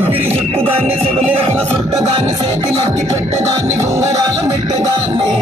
ఊపిరి చుట్టుదాన్ని శివలేఖల చుట్టదాన్ని చేతిలక్కి పెట్టదాన్ని ఉంగరాల మెట్టదాన్ని.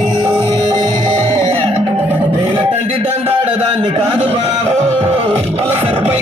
నేల తండ్రి దండాడదాన్ని కాదు బాబు. అలా సరిపై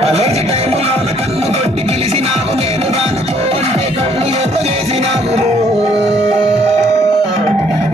కాలేజీ టైములో కన్ను కొట్టి పిలిచినావు నేను రాను అంటే కళ్ళు ఎత్త చేసినావు.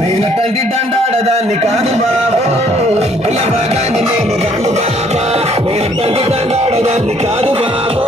నేను తండ్రి దండాడదాన్ని కాదు బాబు. పిల్లబాగాన్ని నేను రాను బాబా. నేను తండ్రి దండాడదాన్ని కాదు బాబు.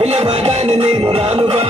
పిల్లబాగాన్ని నేను రాను బాబా.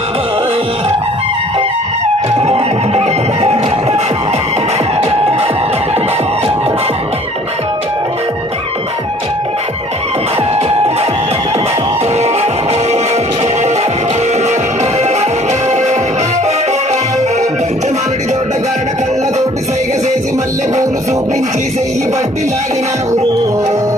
చేసి చూపించి చెయ్యి పట్టి లాగినావు.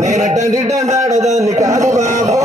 నేను తండ్రి దండాడదాన్ని కాదు బాబు.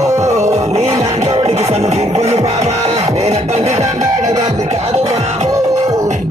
నీ లాంటోడికి సన్నివ్వను బాబా. నేను తండ్రి దండాడదాన్ని కాదు బాబు.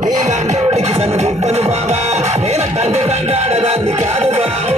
నీ లాంటోడికి సన్నివ్వను బాబా. నేను తండ్రి ఆడదాన్ని కాదు బాబు.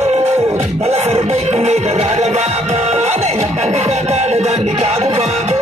తలసరి బైకు మీద రాగ బాబా. నేను తండ్రి దండాడదాన్ని కాదు బాబు.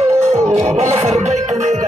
తలసరి బైకు మీద